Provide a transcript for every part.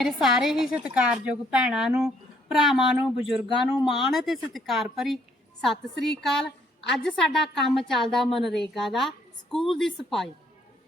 ਮੇਰੇ ਸਾਰੇ ਹੀ ਸਤਿਕਾਰਯੋਗ ਭੈਣਾਂ ਨੂੰ, ਭਰਾਵਾਂ ਨੂੰ, ਬਜ਼ੁਰਗਾਂ ਨੂੰ ਮਾਣ ਅਤੇ ਸਤਿਕਾਰ ਭਰੀ ਸਤਿ ਸ੍ਰੀ ਅਕਾਲ। ਅੱਜ ਸਾਡਾ ਕੰਮ ਚੱਲਦਾ ਮਨਰੇਗਾ ਦਾ ਸਕੂਲ ਦੀ ਸਫ਼ਾਈ।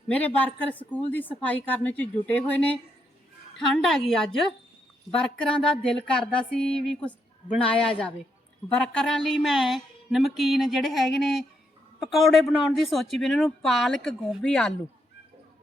ਮੇਰੇ ਵਰਕਰ ਸਕੂਲ ਦੀ ਸਫ਼ਾਈ ਕਰਨ 'ਚ ਜੁਟੇ ਹੋਏ ਨੇ। ਠੰਡ ਆ ਗਈ ਅੱਜ। ਵਰਕਰਾਂ ਦਾ ਦਿਲ ਕਰਦਾ ਸੀ ਵੀ ਕੁਝ ਬਣਾਇਆ ਜਾਵੇ। ਵਰਕਰਾਂ ਲਈ ਮੈਂ ਨਮਕੀਨ ਜਿਹੜੇ ਹੈਗੇ ਨੇ, ਪਕੌੜੇ ਬਣਾਉਣ ਦੀ ਸੋਚੀ ਵੀ ਇਹਨਾਂ ਨੂੰ ਪਾਲਕ ਗੋਭੀ, ਆਲੂ,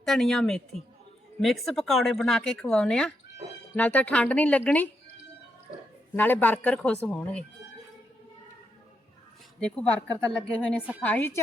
ਧਨੀਆ, ਮੇਥੀ। ਮਿਕਸ ਪਕੌੜੇ ਬਣਾ ਕੇ ਖਵਾਉਨੇ ਆ ਨਾਲ ਤਾਂ ਠੰਡ ਨਹੀਂ ਲੱਗਣੀ। ਨਾਲੇ ਵਰਕਰ ਖੁਸ਼ ਹੋਣਗੇ। ਦੇਖੋ ਵਰਕਰ ਤਾਂ ਲੱਗੇ ਹੋਏ ਨੇ ਸਫ਼ਾਈ 'ਚ।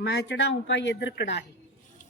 ਮੈਂ ਚੜਾਉਂ ਭਾਈ ਇੱਧਰ ਕੜਾਹੀ।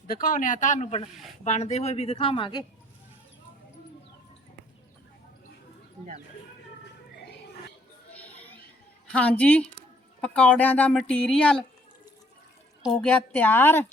ਦਿਖਾਉਨੇ ਆ ਤੁਹਾਨੂੰ ਬਣ- ਬਣਦੇ ਹੋਏ ਵੀ ਦਿਖਾਵਾਂਗੇ। ਹਾਂਜੀ, ਪਕੌੜਿਆਂ ਦਾ ਮਟੀਰੀਅਲ ਹੋ ਗਿਆ ਤਿਆਰ।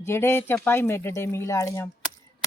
ਜਿਹੜੇ ਚ ਭਾਈ ਮਿਡ ਡੇ ਮੀਲ ਵਾਲੀਆਂ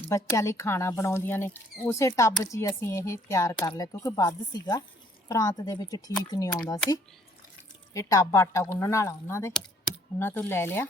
ਬੱਚਿਆਂ ਲਈ ਖਾਣਾ ਬਣਾਉਂਦੀਆਂ ਨੇ, ਉਸੇ ਟੱਬ 'ਚ ਹੀ ਅਸੀਂ ਇਹ ਤਿਆਰ ਕਰ ਲਿਆ, ਕਿਉਂਕਿ ਵੱਧ ਸੀਗਾ, ਪ੍ਰਾਂਤ ਦੇ ਵਿੱਚ ਠੀਕ ਨਹੀਂ ਆਉਂਦਾ ਸੀ। ਇਹ ਟੱਬ ਆਟਾ ਗੁੰਨਣ ਵਾਲਾ ਉਹਨਾਂ ਦੇ, ਉਹਨਾਂ ਤੋਂ ਲੈ ਲਿਆ।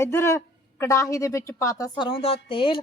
ਇੱਧਰ ਕੜਾਹੀ ਦੇ ਵਿੱਚ ਪਾਤਾ ਸਰੋਂ ਦਾ ਤੇਲ।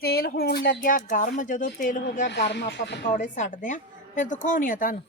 ਤੇਲ ਹੋਣ ਲੱਗਿਆ ਗਰਮ, ਜਦੋਂ ਤੇਲ ਹੋ ਗਿਆ ਗਰਮ, ਆਪਾਂ ਪਕੌੜੇ ਛੱਡਦੇ ਆਂ ਫਿਰ ਦਿਖਾਉਣੀ ਆ ਤੁਹਾਨੂੰ।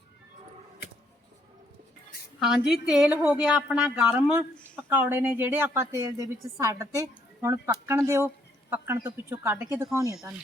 ਹਾਂਜੀ, ਤੇਲ ਹੋ ਗਿਆ ਆਪਣਾ ਗਰਮ, ਪਕੌੜੇ ਨੇ ਜਿਹੜੇ ਆਪਾਂ ਤੇਲ ਦੇ ਵਿੱਚ ਛੱਡ ਤੇ ਹੁਣ ਪੱਕਣ ਦਿਓ। ਪੱਕਣ ਤੋਂ ਪਿੱਛੋਂ ਕੱਢ ਕੇ ਦਿਖਾਉਣੀ ਆ ਤੁਹਾਨੂੰ।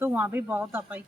ਧੂਆਂ ਵੀ ਬਹੁਤ ਆ ਭਾਈ।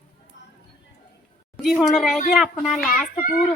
ਜੀ ਹੁਣ ਰਹਿ ਗਿਆ ਆਪਣਾ ਲਾਸਟ ਪੂਰ।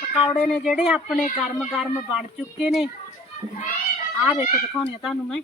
ਪਕੌੜੇ ਨੇ ਜਿਹੜੇ ਆਪਣੇ ਗਰਮ ਗਰਮ ਬਣ ਚੁੱਕੇ ਨੇ। ਆਹ ਦੇਖੋ, ਦਿਖਾਉਣੀ ਆ ਤੁਹਾਨੂੰ ਮੈਂ।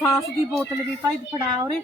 ਸਾਸ ਦੀ ਬੋਤਲ ਵੀ ਭਾਈ ਫੜਾ ਉਰੇ।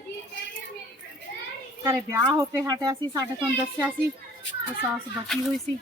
ਘਰੇ ਵਿਆਹ ਹੋ ਕੇ ਹਟਿਆ ਸੀ, ਸਾਡੇ ਤੋਂ ਦੱਸਿਆ ਸੀ ਤੇ ਸੌਸ ਬਚੀ ਹੋਈ ਸੀ।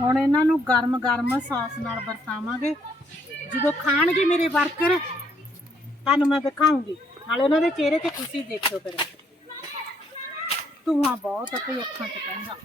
ਹੁਣ ਇਹਨਾਂ ਨੂੰ ਗਰਮ ਗਰਮ ਸੌਸ ਨਾਲ ਵਰਤਾਵਾਂਗੇ। ਜਦੋਂ ਖਾਣਗੇ ਮੇਰੇ ਵਰਕਰ ਤੁਹਾਨੂੰ ਮੈਂ ਦਿਖਾਉਂਗੀ। ਨਾਲੇ ਉਹਨਾਂ ਦੇ ਚਿਹਰੇ ਤੇ ਖੁਸ਼ੀ ਦੇਖਿਓ ਫਿਰ। ਧੂਆਂ ਬਹੁਤ ਅਤੇ ਅੱਖਾਂ 'ਚ ਪੈਂਦਾ।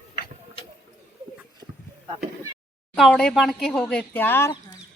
ਕੌੜੇ ਬਣ ਕੇ ਹੋ ਗਏ ਤਿਆਰ।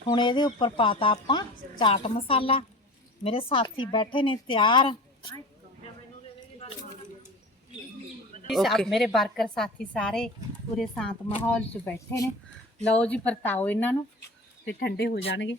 ਹੁਣ ਇਹਦੇ ਉੱਪਰ ਪਾਤਾ ਆਪਾਂ ਚਾਟ ਮਸਾਲਾ। ਮੇਰੇ ਸਾਥੀ ਬੈਠੇ ਨੇ ਤਿਆਰ। ਮੇਰੇ ਵਰਕਰ ਸਾਥੀ ਸਾਰੇ ਪੂਰੇ ਸ਼ਾਂਤ ਮਾਹੌਲ 'ਚ ਬੈਠੇ ਨੇ। ਲਓ ਜੀ ਪਰਤਾਓ ਇਹਨਾਂ ਨੂੰ ਤੇ ਠੰਡੇ ਹੋ ਜਾਣਗੇ।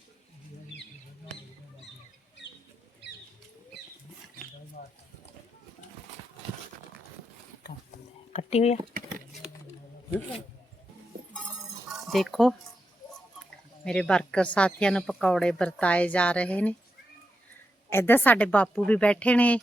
ਕੱਟੀ ਹੋਈ ਆ? ਦੇਖੋ, ਮੇਰੇ ਵਰਕਰ ਸਾਥੀਆਂ ਨੂੰ ਪਕੌੜੇ ਵਰਤਾਏ ਜਾ ਰਹੇ ਨੇ। ਇੱਧਰ ਸਾਡੇ ਬਾਪੂ ਵੀ ਬੈਠੇ ਨੇ।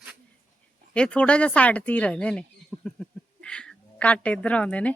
ਇਹ ਥੋੜਾ ਜਿਹਾ ਸਾਈਡ ਤੇ ਹੀ ਰਹਿੰਦੇ ਨੇ। ਘੱਟ ਇੱਧਰ ਆਉਂਦੇ ਨੇ।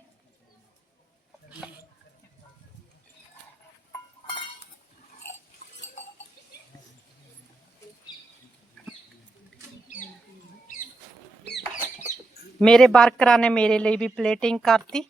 ਮੇਰੇ ਵਰਕਰਾਂ ਨੇ ਮੇਰੇ ਲਈ ਵੀ ਪਲੇਟਿੰਗ ਕਰਤੀ।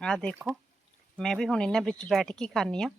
ਆ ਦੇਖੋ, ਮੈਂ ਵੀ ਹੁਣ ਇਹਨਾਂ ਵਿੱਚ ਬੈਠ ਕੇ ਖਾਣੀ ਆ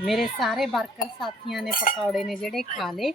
ਮੇਰੇ ਸਾਰੇ ਵਰਕਰ ਸਾਥੀਆਂ ਨੇ ਪਕੌੜੇ ਨੇ ਜਿਹੜੇ ਖਾ ਲਏ।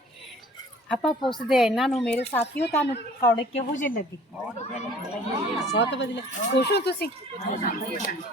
ਆਪਾਂ ਪੁੱਛਦੇ ਆ ਇਹਨਾਂ ਨੂੰ, ਮੇਰੇ ਸਾਥੀਓ, ਤੁਹਾਨੂੰ ਪਕੌੜੇ ਕਿਹੋ ਜਿਹੇ ਲੱਗੇ? ਬਹੁਤ ਵਧੀਆ। ਖੁਸ਼ ਹੋ ਤੁਸੀਂ?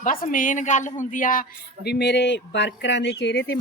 ਬਸ ਮੇਨ ਗੱਲ ਹੁੰਦੀ ਆ ਵੀ ਮੇਰੇ ਵਰਕਰਾਂ ਦੇ ਚਿਹਰੇ ਤੇ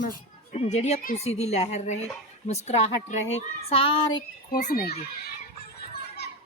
ਜਿਹੜੀ ਆ ਖੁਸ਼ੀ ਦੀ ਲਹਿਰ ਰਹੇ, ਮੁਸਕਰਾਹਟ ਰਹੇ, ਸਾਰੇ ਖੁਸ਼ ਨੇਗੇ।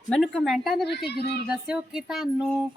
ਮੈਨੂੰ ਕਮੈਂਟਾਂ ਦੇ ਵਿੱਚ ਜਰੂਰ ਦੱਸਿਓ ਕਿ ਤੁਹਾਨੂੰ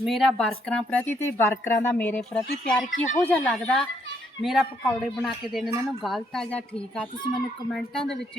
ਮੇਰਾ ਵਰਕਰਾਂ ਪ੍ਰਤੀ ਤੇ ਵਰਕਰਾਂ ਦਾ ਮੇਰੇ ਪ੍ਰਤੀ ਪਿਆਰ ਕਿਹੋ ਜਿਹਾ ਲੱਗਦਾ? ਮੇਰਾ ਪਕੌੜੇ ਬਣਾ ਕੇ ਦੇਣ ਇਹਨਾਂ ਨੂੰ ਗਲਤ ਆ ਜਾਂ ਠੀਕ ਆ? ਤੁਸੀਂ ਮੈਨੂੰ ਕਮੈਂਟਾਂ ਦੇ ਵਿੱਚ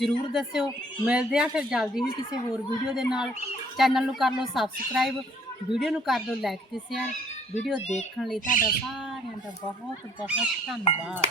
ਜਰੂਰ ਦੱਸਿਓ। ਮਿਲਦੇ ਆ ਫਿਰ ਜਲਦੀ ਹੀ ਕਿਸੇ ਹੋਰ ਵੀਡੀਓ ਦੇ ਨਾਲ। ਚੈਨਲ ਨੂੰ ਕਰ ਲਓ ਸਬਸਕ੍ਰਾਈਬ ਵੀਡੀਓ ਨੂੰ ਕਰ ਦਿਓ ਲਾਈਕ ਤੇ ਸ਼ੇਅਰ ਵੀਡੀਓ ਦੇਖਣ ਲਈ ਤੁਹਾਡਾ ਸਾਰਿਆਂ ਦਾ ਬਹੁਤ ਬਹੁਤ ਧੰਨਵਾਦ।